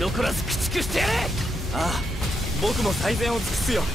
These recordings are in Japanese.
残らず駆逐してやれ！ああ僕も最善を尽くすよ。取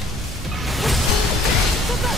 った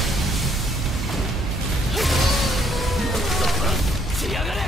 しやがれ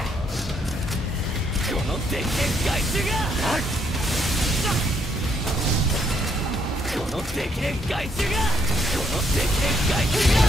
このでっけえ害虫がこのでけえ害虫がこのでけえ害虫が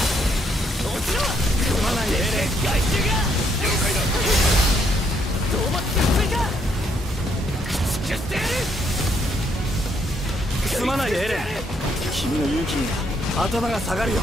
落ちろこのでけえ害虫が了解だ討伐がついた駆逐して。やるすまないエレン。君の勇気には頭が下がるよ。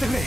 してくれ。や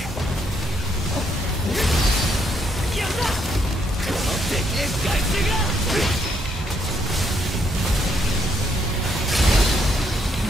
った。このでけえ害虫が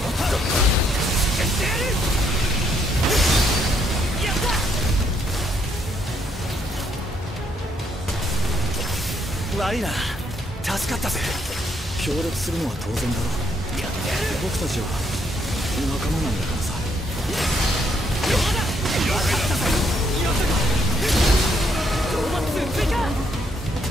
もっと駆逐してやるやった。悪いな助かった。ぜ協力するのは当然だろやってやる僕た。ちは仲間なんだから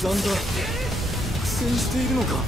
残だ苦戦しているのか？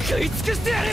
食い尽くしてやる！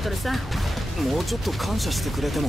ルトルさん。もうちょっと感謝してくれても。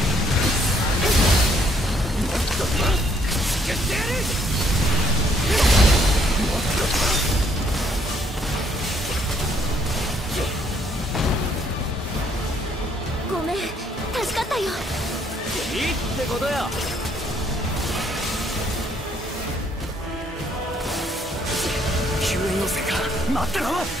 什么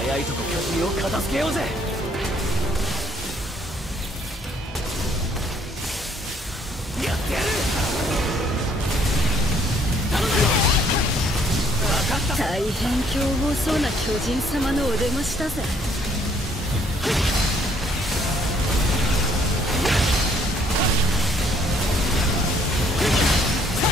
早いとこ巨人を片付けようぜ。やってやる。大変凶暴そうな巨人様のお出ましだぜ。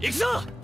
行くぞ!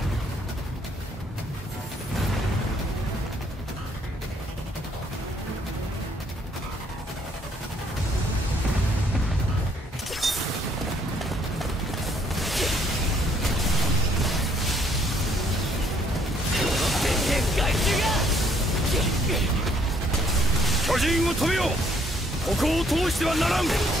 を通してはならん。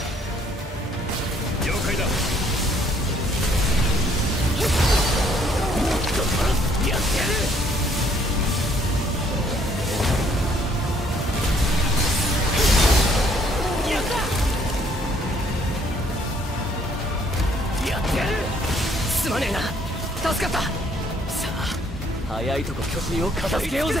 敵を片付けようぜ。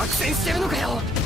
苦戦してるのかよ。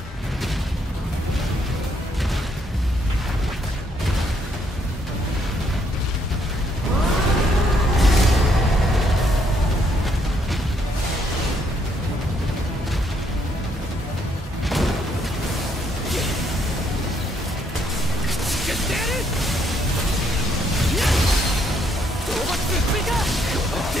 な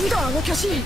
んだあの巨人危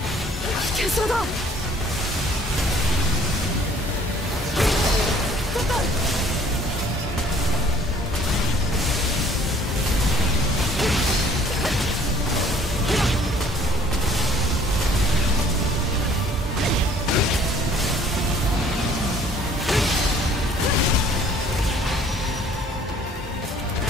険そうだ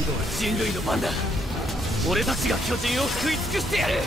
今度は人類の番だ俺たちが巨人を食い尽くしてやる。やっ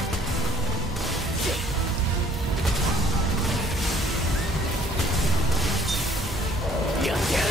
てやる。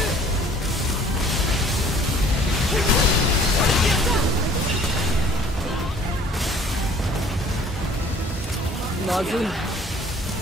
まずい。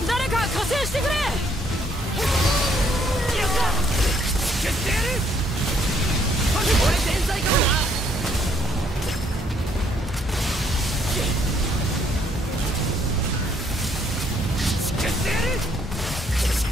誰か加勢してくれ。やった。食ってやる。俺天才かもな。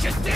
やった！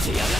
来やがれ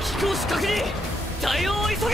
飛行士確認対応を急げ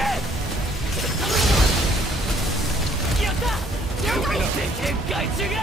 やった了解でけえ害虫が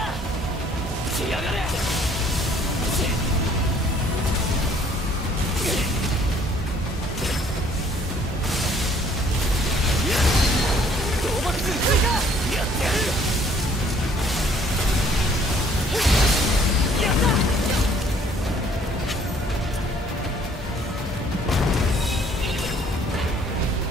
来やがれ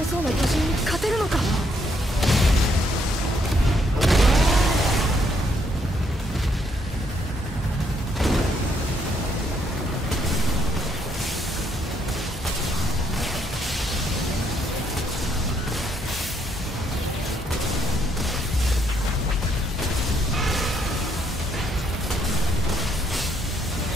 強そうな巨人に勝てるのか？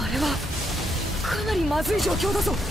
あれはかなりまずい状況だぞ。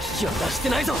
引きは出してないぞ。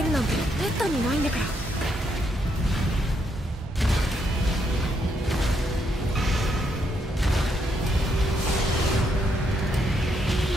けるなんてめったにないんだから。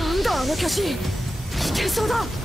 なんだあの巨人。危険そうだ。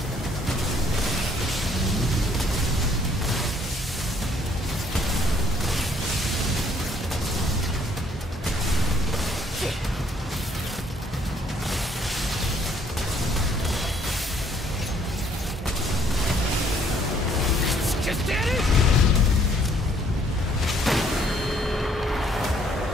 消してやる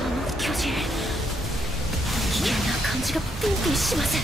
あの巨人。危険な感じがピンピンしませ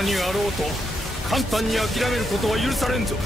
何があろうと簡単に諦めることは許されんぞ。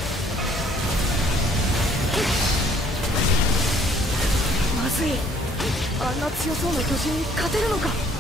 まずい。あんな強そうな巨人に勝てるのか。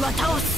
は倒す。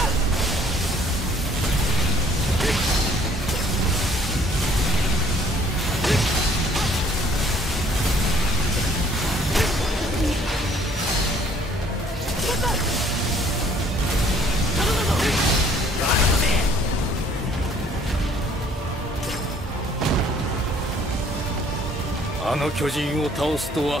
あの巨人を倒すとは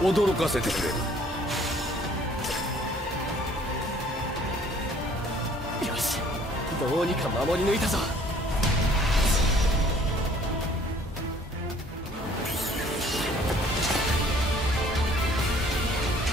驚かせてくれる。よしどうにか守り抜いたぞ。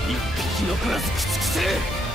一匹残らず駆逐する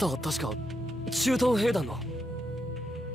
たは確か中東兵団の。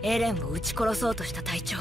エレンを撃ち殺そうとした隊長。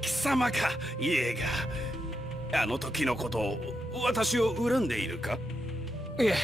貴様かイエーガーあの時のことを私を恨んでいるか？いえ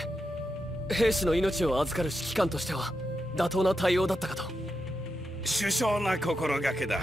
兵士の命を預かる指揮官としては妥当な対応だったかと。首相な心がけだ、は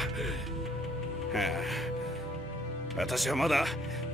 あ、私はまだ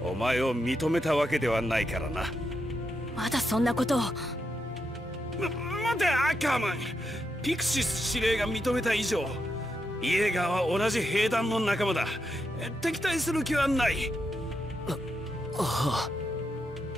お前を認めたわけではないからなまだそんなことを。ま待てアッカーマン。ピクシス司令が認めた以上イエーガーは同じ兵団の仲間だ。敵対する気はない。ああ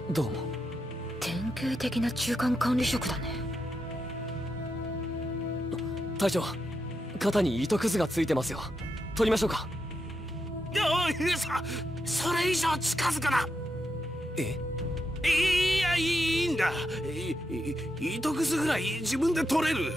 どうも。典型的な中間管理職だね。隊長肩に糸くずがついてますよ。取りましょうか。いやさそれ以上近づくな。え？いやいいんだ。いい糸くずぐらい自分で取れる。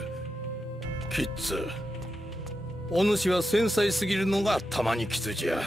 キッズ。お主は繊細すぎるのがたまにきつじゃ。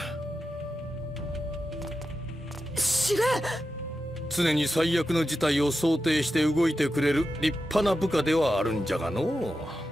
司令常に最悪の事態を想定して動いてくれる立派な部下ではあるんじゃがの。ハ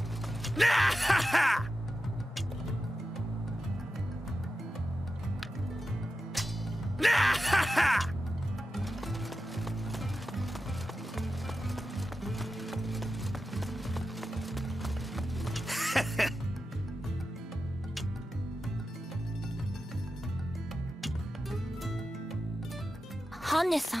ンネさん。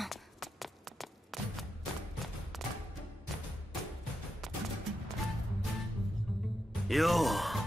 よ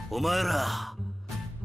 うお前ら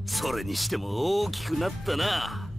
それにしても大きくなったな。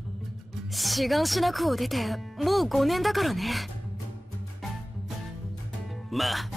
志願しなくを出てもう5年だからね。まあ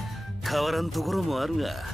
変わらんところもあるが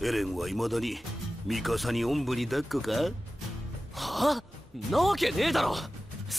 エレンは未だにミカサにおんぶに抱っこか？はあ？なわけねえだろ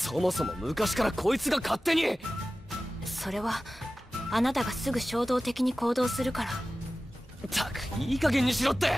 そもそも昔からこいつが勝手に。それはあなたがすぐ衝動的に行動するから。たくいい加減にしろって。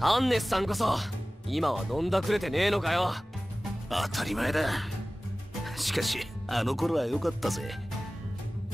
アンネスさんこそ今は飲んだくれてねえのかよ。当たり前だ。しかしあの頃は良かったぜ。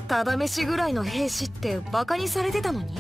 ただ飯ぐらいの兵士ってバカにされてたのに？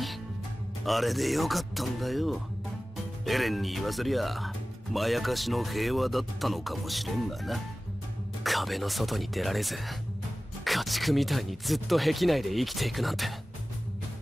あれで良かったんだよ。エレンに言わせりゃまやかしの平和だったのかもしれんがな壁の外に出られず家畜みたいにずっと壁内で生きていくなんて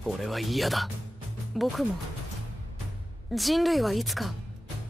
俺は嫌だ。僕も人類はいつか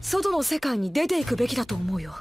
外の世界に出ていくべきだと思うよ。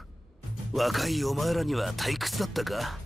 若いお前らには退屈だったか？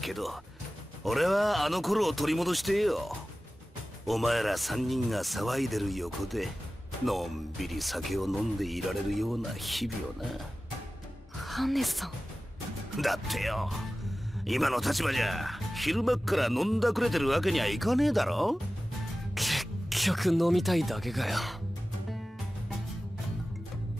けど俺はあの頃を取り戻してよ。お前ら三人が騒いでる横でのんびり酒を飲んでいられるような日々をな。ハンネスさんだってよ。今の立場じゃ昼間っから飲んだくれてるわけにはいかねえだろ。結局飲みたいだけかよ。